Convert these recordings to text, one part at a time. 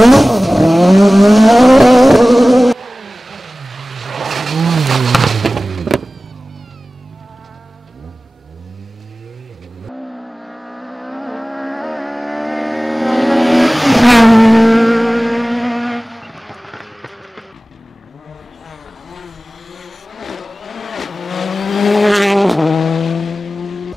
camino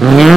Mm-hmm.